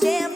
jam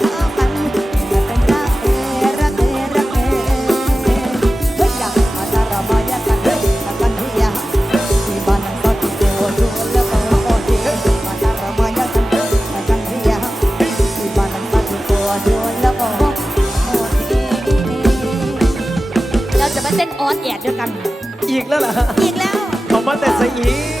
อีก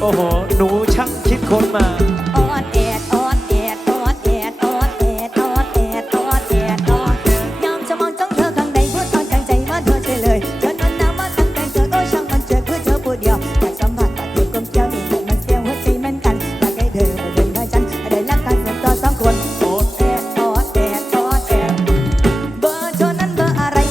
โอ้โห หนูช่างคิดค้นมา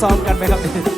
ซ้อมกันไหมครับ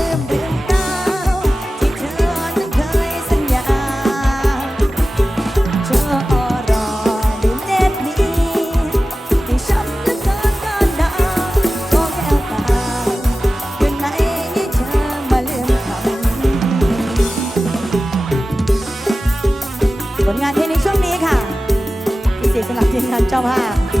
ภาพ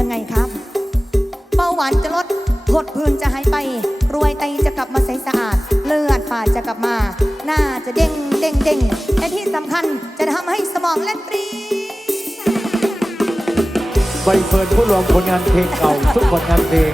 ยังไงครับ เบาหวานจะลดหดพื้นจะหายไป รวยไตจะกลับมาใสสะอาด เลือดฝาดจะกลับมา หน้าจะเด้งเด้งเด้งและที่สำคัญจะทำให้สมองเล่นปรีใบเฟิร์นผู้รวมผลงานเพลงเก่า ทุกผลงานเพลง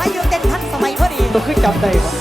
อายุเต้นทันสมัยพอดี ตัวขึ้นจำได้ปะ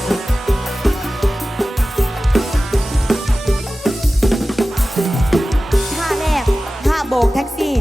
ท่าแรกท่าโบกแท็กซี่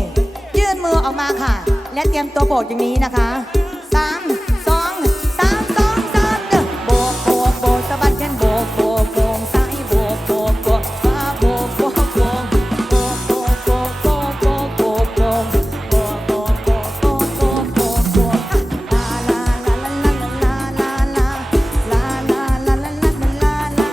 มากๆค่ะ และเตรียมตัวโบดอย่างนี้นะคะ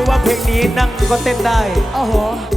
รู้ว่าเพลงนี้นั่งอยู่ก็เต้นได้ โอ้โห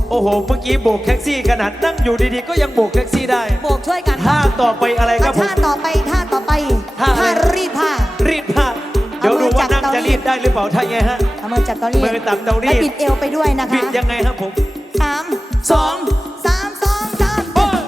โอ้โห เมื่อกี้โบกแท็กซี่ขนาดนั่งอยู่ดีๆ ก็ยังโบกแท็กซี่ได้โบกช่วยกันท่าต่อไปอะไรครับท่าต่อไปท่าต่อไปท่ารีดผ้า รีดผ้าเดี๋ยวดูว่านั่งจะรีดได้หรือเปล่าถ้าไงฮะ เอามือจับเตารีดมือจับเตารีด แล้วบิดเอวไปด้วยนะคะปิดยังไงครับผม สามสองสามสองสาม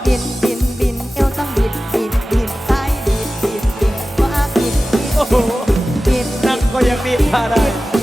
บินบินบินเอวต้องบิดบิดบิดซ้ายบิดบิดบินขวาบิดบิดโอ้โหบิดนั่งก็ยังบิดผ้าได้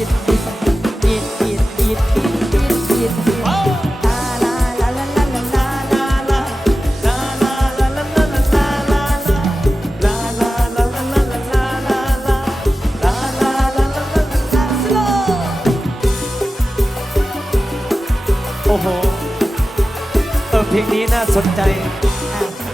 เออเพลงนี้น่าสนใจ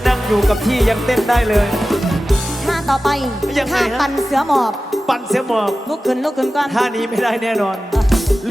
นั่งอยู่กับที่ยังเต้นได้เลย ท่าต่อไปยังไงท่าฮะปั่นเสือหมอบปั่นเสียหมอบลุกขึ้นลุกขึ้นก่อนท่านี้ไม่ได้แน่นอน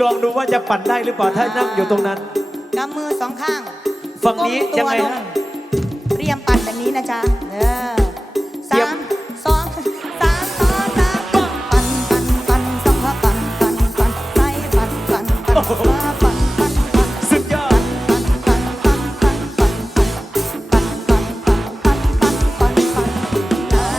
ลองดูว่าจะปั่นได้หรือเปล่าถ้านั่งอยู่ตรงนั้น กำมือสองข้างฝั่งนี้ก้มตัวยังไงลฮะเตรียมปั่นแบบนี้นะจ๊ะเออ